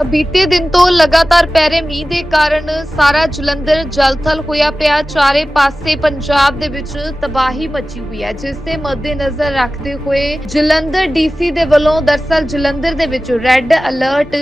ਬੀਤੇ ਦਿਨ ਤੋਂ ਲਗਾਤਾਰ ਪੈ ਰਹੇ ਮੀਂਹ ਦੇ ਕਾਰਨ ਸਾਰਾ ਜਲੰਧਰ ਜਲਥਲ ਹੋਇਆ ਪਿਆ। ਚਾਰੇ ਪਾਸੇ ਪੰਜਾਬ ਦੇ ਵਿੱਚ ਤਬਾਹੀ ਮਚੀ ਹੋਈ ਹੈ, ਜਿਸ ਦੇ ਮੱਦੇਨਜ਼ਰ ਰੱਖਦੇ ਹੋਏ ਜਲੰਧਰ ਡੀਸੀ ਦੇ ਵੱਲੋਂ ਦਰਸਲ ਜਲੰਧਰ ਦੇ ਵਿੱਚ ਰੈੱਡ ਅਲਰਟ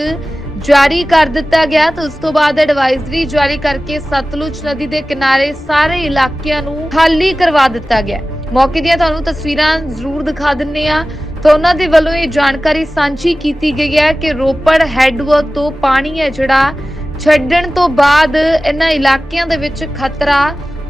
ਜਾਰੀ ਕਰ ਦਿੱਤਾ ਗਿਆ। ਤੇ ਉਸ ਤੋਂ ਬਾਅਦ ਐਡਵਾਈਜ਼ਰੀ ਜਾਰੀ ਕਰਕੇ ਸਤਲੁਜ ਨਦੀ ਦੇ ਕਿਨਾਰੇ ਸਾਰੇ ਇਲਾਕਿਆਂ ਨੂੰ ਖਾਲੀ ਕਰਵਾ ਦਿੱਤਾ ਗਿਆ। ਮੌਕੇ ਦੀਆਂ ਤੁਹਾਨੂੰ ਤਸਵੀਰਾਂ ਜ਼ਰੂਰ ਦਿਖਾ ਦਿੰਨੇ ਆ। ਤਾਂ ਉਹਨਾਂ ਦੇ ਵੱਲੋਂ ਇਹ ਜਾਣਕਾਰੀ ਸਾਂਝੀ ਕੀਤੀ ਗਈ ਹੈ ਕਿ ਰੋਪੜ ਹੈਡਵਰਕ ਤੋਂ ਪਾਣੀ ਹੈ ਜਿਹੜਾ, ਛੱਡਣ ਤੋਂ ਬਾਅਦ ਇਹਨਾਂ ਇਲਾਕਿਆਂ ਦੇ ਵਿੱਚ ਖਤਰਾ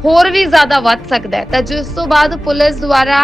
ਹੋਰ ਵੀ ਜ਼ਿਆਦਾ ਵੱਧ ਸਕਦਾ ਹੈ। ਤਾਂ ਜਿਸ ਤੋਂ ਬਾਅਦ ਪੁਲਿਸ ਦੁਆਰਾ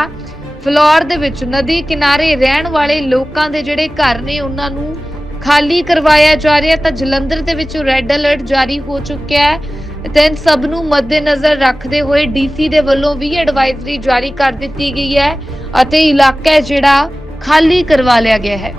ਫਲੋਰ ਦੇ ਵਿੱਚ ਨਦੀ ਕਿਨਾਰੇ ਰਹਿਣ ਵਾਲੇ ਲੋਕਾਂ ਦੇ ਜਿਹੜੇ ਘਰ ਨੇ, ਉਹਨਾਂ ਨੂੰ ਖਾਲੀ ਕਰਵਾਇਆ ਜਾ ਰਿਹਾ ਤਾਂ ਜਲੰਧਰ ਦੇ ਵਿੱਚ ਰੈੱਡ ਅਲਰਟ ਜਾਰੀ ਹੋ ਚੁੱਕਿਆ ਹੈ। ਤੇ ਇਨ ਸਭ ਨੂੰ ਮੱਦੇਨਜ਼ਰ ਰੱਖਦੇ ਹੋਏ ਡੀਸੀ ਦੇ ਵੱਲੋਂ ਵੀ ਐਡਵਾਈਜ਼ਰੀ ਜਾਰੀ ਕਰ ਦਿੱਤੀ ਗਈ ਹੈ ਅਤੇ ਇਲਾਕਾ ਜਿਹੜਾ ਖਾਲੀ ਕਰਵਾ ਲਿਆ ਗਿਆ ਹੈ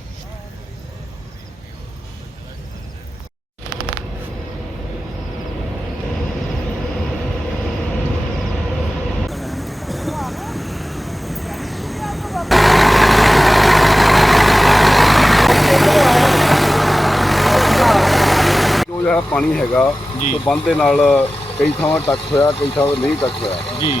ਜੋ ਜਿਹੜਾ ਪਾਣੀ ਹੈਗਾ ਜੀ। ਉਹ ਬੰਦ ਦੇ ਨਾਲ ਕਈ ਥਾਵਾਂ ਟੱਚ ਹੋਇਆ ਕਈ ਥਾਵਾਂ ਨਹੀਂ ਟੱਚ ਹੋਇਆ। ਜੀ।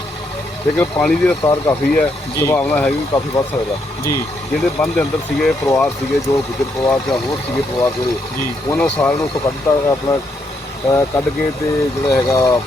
ਲੇਕਿਨ ਪਾਣੀ ਦੀ ਰਫ਼ਤਾਰ ਕਾਫੀ ਹੈ ਜੀ। ਸੰਭਾਵਨਾ ਹੈਗੀ ਵੀ ਕਾਫੀ ਵੱਧ ਸਕਦਾ। ਜੀ। ਜਿਹੜੇ ਬੰਦ ਦੇ ਅੰਦਰ ਸੀਗੇ ਪਰਿਵਾਰ ਸੀਗੇ ਜੋ ਗੁਜਰ ਪਰਿਵਾਰ ਜਾਂ ਹੋਰ ਸੀਗੇ ਪਰਿਵਾਰ ਜਿਹੜੇ ਜੀ। ਉਹਨਾਂ ਸਾਰਿਆਂ ਨੂੰ ਉੱਥੋਂ ਕੱਢਤਾ ਆਪਣਾ ਅਹ ਕੱਢ ਕੇ ਤੇ ਜਿਹੜਾ ਹੈਗਾ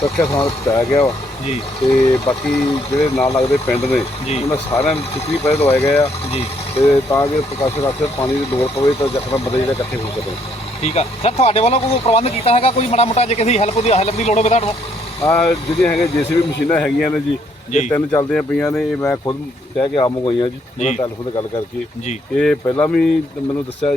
ਸੁਰੱਖਿਆ ਥਾਂ ਤੇ ਪਹੁੰਚਾਇਆ ਗਿਆ ਵਾ। ਜੀ। ਤੇ ਬਾਕੀ ਜਿਹੜੇ ਨਾਲ ਲੱਗਦੇ ਪਿੰਡ ਨੇ। ਉਹਨਾਂ ਸਾਰਿਆਂ ਨੂੰ ਚਿੱਤਰੀ ਪੈ ਦਵਾਏ ਗਏ ਆ। ਜੀ। ਤੇ ਤਾਂ ਕਿ ਪ੍ਰਕਾਸ਼ ਰੱਖ ਪਾਣੀ ਦੀ ਲੋੜ ਪਵੇ ਤਾਂ ਜਕਦਮ ਬੰਦੇ ਜਿਹੜੇ ਇਕੱਠੇ ਹੋ ਸਕਣ। ਠੀਕ ਆ। ਸਰ ਤੁਹਾਡੇ ਵੱਲੋਂ ਕੋਈ ਪ੍ਰਬੰਧ ਕੀਤਾ ਹੈਗਾ? ਕੋਈ ਮਾੜਾ ਮੋਟਾ ਜੇ ਕਿਸੇ ਹੈਲਪ ਦੀ ਹੈਲਪ ਦੀ ਲੋੜ ਹੋਵੇ ਤੁਹਾਨੂੰ ਆ ਜਿਹੜੀਆਂ ਹੈਗੇ ਜੀਸੀਬੀ ਮਸ਼ੀਨਾਂ ਹੈਗੀਆਂ ਨੇ ਜੀ। ਇਹ ਤਿੰਨ ਚੱਲਦੀਆਂ ਪਈਆਂ ਨੇ। ਇਹ ਮੈਂ ਖੁਦ ਕਹਿ ਕੇ ਆ ਮੰਗਵਾਈਆਂ ਜੀ। ਉਹਨਾਂ ਟੈਲੀਫੋਨ ਤੇ ਗੱਲ ਕਰਕੇ। ਇਹ ਪਹਿਲਾਂ ਵੀ ਮੈਨੂੰ ਦੱਸਿਆ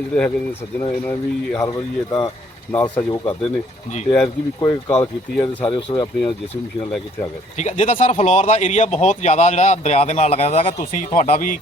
ਜਿਹੜੇ ਹੈਗੇ ਸੱਜਣ ਇਹਨਾਂ ਵੀ ਹਰ ਵਾਰੀ ਇਹ ਤਾਂ ਨਾਲ ਸਹਿਯੋਗ ਕਰਦੇ ਨੇ। ਜੀ। ਤੇ ਐਤਕੀ ਵੀ ਇੱਕੋ ਇੱਕ ਕਾਲ ਕੀਤੀ ਹੈ ਤੇ ਸਾਰੇ ਉਸ ਵੇਲੇ ਆਪਣੀਆਂ ਜੀਸੀਬੀ ਮਸ਼ੀਨਾਂ ਲੈ ਕੇ ਇੱਥੇ ਆ ਗਏ। ਠੀਕ ਆ ਜਿਹਦਾ ਸਰ ਫਲੋਰ ਦਾ ਏਰੀਆ ਬਹੁਤ ਜ਼ਿਆਦਾ ਜਿਹੜਾ ਦਰਿਆ ਦੇ ਨਾਲ ਲੱਗਦਾ ਹੈਗਾ ਤੁਸੀਂ ਤੁਹਾਡਾ ਵੀ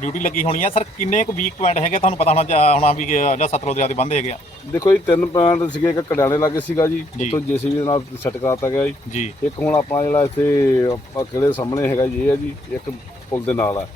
ਡਿਊਟੀ ਲੱਗੀ ਹੋਣੀ ਆ ਸਰ ਕਿੰਨੇ ਕੁ ਵੀਕ ਪੁਆਇੰਟ ਹੈਗੇ? ਤੁਹਾਨੂੰ ਪਤਾ ਹੋਣਾ ਚਾ- ਹੋਣਾ ਵੀ ਕਿ ਜਿਹੜਾ ਸਤਲੁਜ ਦਰਿਆ ਦੇ ਬੰਦ ਹੈਗੇ ਆ। ਦੇਖੋ ਜੀ ਤਿੰਨ ਪੁਆਇੰਟ ਸੀਗੇ ਇੱਕ ਕੜਿਆਲੇ ਲਾਗੇ ਸੀਗਾ ਜੀ। ਜੀ। ਉੱਥੋਂ ਜੀਸੀਬੀ ਦੇ ਨਾਲ ਸੈੱਟ ਕਰਾਤਾ ਗਿਆ ਜੀ। ਜੀ। ਇੱਕ ਹੁਣ ਆਪਣਾ ਜਿਹੜਾ ਇੱਥੇ ਆਪਾਂ ਕਿਹੜੇ ਸਾਹਮਣੇ ਹੈਗਾ ਜੀ ਇਹ ਹੈ ਜੀ ਇੱਕ ਪੁਲ ਦੇ ਨਾਲ ਆ।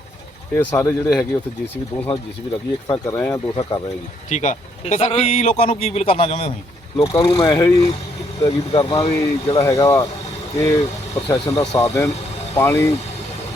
ਇਹ ਸਾਰੇ ਜਿਹੜੇ ਹੈਗੇ ਉੱਥੇ ਜੀਸੀਬੀ ਦੋ ਥਾਂ ਜੀਸੀਬੀ ਲੱਗੀ ਇੱਕ ਥਾਂ ਕਰ ਰਹੇ ਆ ਦੋ ਥਾਂ ਕਰ ਰਹੇ ਆ ਜੀ। ਠੀਕ ਆ। ਤੇ ਸਰ ਕੀ ਲੋਕਾਂ ਨੂੰ ਕੀ ਅਪੀਲ ਕਰਨਾ ਚਾਹੁੰਦੇ ਤੁਸੀਂ? ਲੋਕਾਂ ਨੂੰ ਮੈਂ ਇਹੋ ਹੀ ਤਾਕੀਦ ਕਰਦਾ ਵੀ ਜਿਹੜਾ ਹੈਗਾ ਵਾ ਇਹ ਪ੍ਰਸ਼ਾਸਨ ਦਾ ਸਾਥ ਦੇਣ ਪਾਣੀ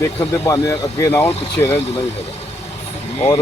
ਦੇਖਣ ਦੇ ਬਹਾਨੇ ਅੱਗੇ ਨਾ ਹੋਣ ਪਿੱਛੇ ਰਹਿਣ ਜਿੰਨਾ ਵੀ ਹੈਗਾ। ਔਰ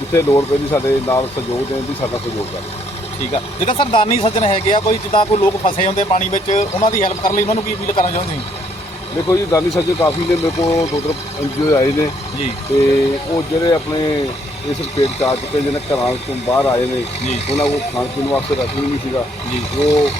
ਜਿੱਥੇ ਲੋੜ ਪੈਂਦੀ ਸਾਡੇ ਨਾਲ ਸਹਿਯੋਗ ਦੇਣ ਦੀ ਸਾਡਾ ਸਹਿਯੋਗ ਕਰਨ। ਠੀਕ ਆ। ਜਿਹੜਾ ਸਰ ਦਾਨੀ ਸੱਜਣ ਹੈਗੇ ਆ ਕੋਈ ਜਿੱਦਾਂ ਕੋਈ ਲੋਕ ਫਸੇ ਹੁੰਦੇ ਪਾਣੀ ਵਿੱਚ ਉਹਨਾਂ ਦੀ ਹੈਲਪ ਕਰਨ ਲਈ ਉਹਨਾਂ ਨੂੰ ਕੀ ਅਪੀਲ ਕਰਨਾ ਚਾਹੁੰਦੇ ਤੁਸੀਂ? ਦੇਖੋ ਜੀ ਦਾਨੀ ਸੱਜਣ ਕਾਫੀ ਨੇ ਮੇਰੇ ਕੋਲ ਦੋ ਤਿੰਨ ਐਨਜੀਓ ਆਏ ਨੇ। ਜੀ। ਤੇ ਉਹ ਜਿਹੜੇ ਆਪਣੇ ਇਸ ਪੇਟ ਚ ਆ ਚੁੱਕੇ ਜਿਹਨੇ ਘਰਾਂ ਤੋਂ ਬਾਹਰ ਆਏ ਨੇ। ਉਹਨਾਂ ਕੋਲ ਖਾਣ ਪੀਣ ਵਾਸਤੇ ਰਾਸ਼ਨ ਨਹੀਂ ਸੀਗਾ। ਜੀ। ਉਹ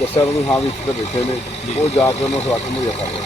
ਦੱਸਿਆ ਉਹਨੂੰ ਹਾਂ ਵੀ ਇੱਥੇ ਬੈਠੇ ਨੇ। ਉਹ ਜਾ ਕੇ ਉਹਨਾਂ ਨੂੰ ਰਾਸ਼ਨ ਮੁਹੱਈਆ ਕਰ ਰਹੇ